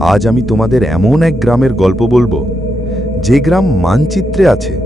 আজ আমি তোমাদের এমন এক গ্রামের গল্প বলব। যে গ্রাম মানচিত্রে আছে,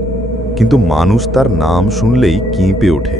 কিন্তু মানুষ তার নাম শুনলেই কেঁপে ওঠে।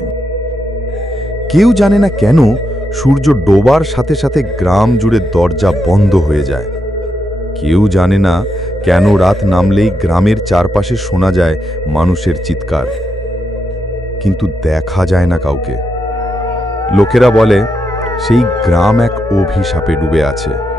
কেউ জানে না কেন সূর্য ডোবার সাথে সাথে গ্রাম জুড়ে দরজা বন্ধ হয়ে যায়। কেউ জানে না কেন রাত নামলেই গ্রামের চারপাশে শোনা যায় মানুষের চিৎকার। কিন্তু দেখা যায় না কাউকে। লোকেরা বলে, সেই গ্রাম এক অভিশাপে ডুবে আছে।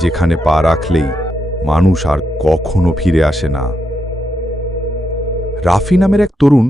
যেখানে পা রাখলেই মানুষ আর কখনো ফিরে আসে না। রাফি নামের এক তরুণ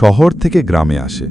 শহর থেকে গ্রামে আসে।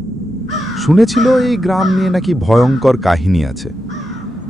শুনেছিল এই গ্রাম নিয়ে নাকি ভয়ঙ্কর কাহিনী আছে,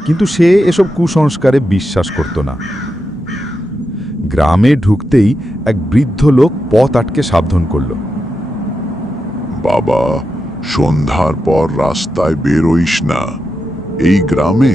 কিন্তু সে এসব কুসংস্কারে বিশ্বাস করত না। গ্রামে ঢুকতেই এক বৃদ্ধ লোক পথ আটকে সাবধান করল। বাবা, সন্ধ্যার পর রাস্তায় বেরোইস না। এই গ্রামে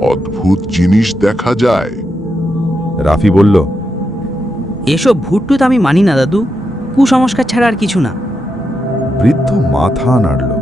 অদ্ভুত জিনিস দেখা যায়। রাফি বলল এসব ভুট্টুত আমি মানি না দাদু। কুসংস্কার ছাড়া আর কিছু না। বৃদ্ধ মাথা নাড়ল।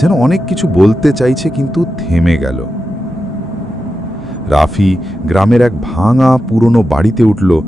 যেন অনেক কিছু বলতে চাইছে কিন্তু থেমে গেল। রাফি গ্রামের এক ভাঙা পুরনো বাড়িতে উঠল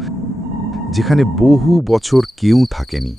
যেখানে বহু বছর কেউ থাকেনি।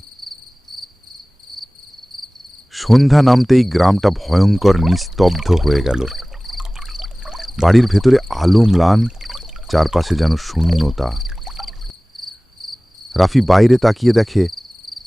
সন্ধ্যা নামতেই গ্রামটা ভয়ঙ্কর নিস্তব্ধ হয়ে গেল। বাড়ির ভেতরে আলো ম্লান, চারপাশে যেন শূন্যতা। রাফি বাইরে তাকিয়ে দেখে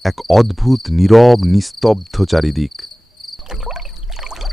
এক অদ্ভুত, নীরব, নিস্তব্ধ চারিদিক।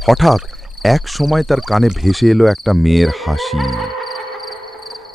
হঠাৎ এক সময় তার কানে ভেসে এলো একটা মেয়ের হাসি।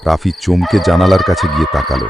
রাফি চমকে জানালার কাছে গিয়ে তাকালো।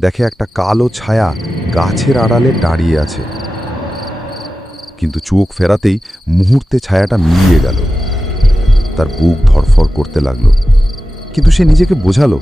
দেখে একটা কালো ছায়া গাছের আড়ালে দাঁড়িয়ে আছে। কিন্তু চোখ ফেরাতেই মুহূর্তে ছায়াটা মিলিয়ে গেল। তার বুক ধরফর করতে লাগল। কিন্তু সে নিজেকে বোঝালো,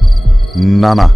না না,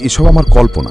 এসব আমার কল্পনা।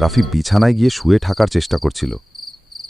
রাফি বিছানায় গিয়ে শুয়ে থাকার চেষ্টা করছিল।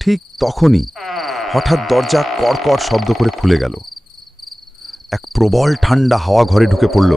ঠিক তখনই হঠাৎ দরজা কড়কড় শব্দ করে খুলে গেল। এক প্রবল ঠান্ডা হাওয়া ঘরে ঢুকে পড়ল।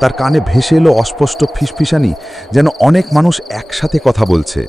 তার কানে ভেসে এলো অস্পষ্ট ফিসফিসানি, যেন অনেক মানুষ একসাথে কথা বলছে।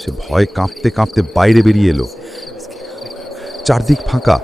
সে ভয় কাঁপতে কাঁপতে বাইরে বেরিয়ে এলো। চারদিক ফাঁকা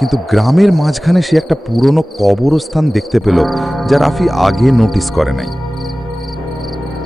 কিন্তু গ্রামের মাঝখানে সে একটা পুরনো কবরস্থান দেখতে পেল, যা রাফি আগে নোটিস করে নাই।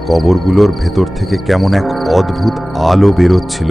কবরগুলোর ভেতর থেকে কেমন এক অদ্ভুত আলো বেরোচ্ছিল।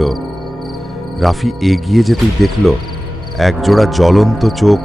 রাফি এগিয়ে যেতেই দেখল এক জোড়া জ্বলন্ত চোখ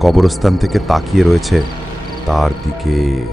কবরস্থান থেকে তাকিয়ে রয়েছে তার দিকে।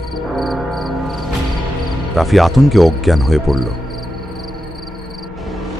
রাফি আতঙ্কে অজ্ঞান হয়ে পড়ল।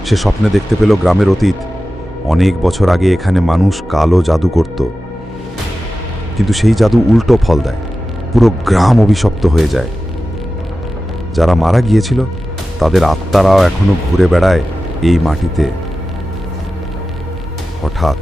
সে স্বপ্নে দেখতে পেল গ্রামের অতীত। অনেক বছর আগে এখানে মানুষ কালো জাদু করত। কিন্তু সেই জাদু উল্টো ফল দেয়, পুরো গ্রাম অভিশপ্ত হয়ে যায়। যারা মারা গিয়েছিল, তাদের আত্মারাও এখনও ঘুরে বেড়ায় এই মাটিতে। হঠাৎ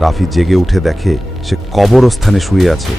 রাফি জেগে উঠে দেখে সে কবরস্থানে শুয়ে আছে।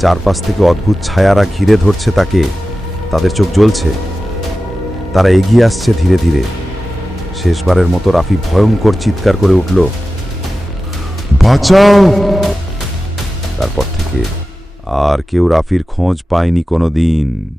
চারপাশ থেকে অদ্ভুত ছায়ারা ঘিরে ধরছে তাকে, তাদের চোখ জ্বলছে। তারা এগিয়ে আসছে ধীরে ধীরে। শেষবারের মতো রাফি ভয়ঙ্কর চিৎকার করে উঠল। বাঁচাও! তারপর থেকে আর কেউ রাফির খোঁজ পায়নি কোনো দিন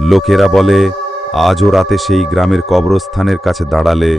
লোকেরা বলে আজও রাতে সেই গ্রামের কবরস্থানের কাছে দাঁড়ালে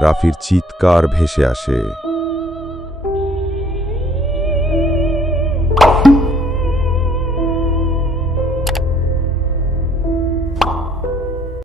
রাফির চিৎকার ভেসে আসে।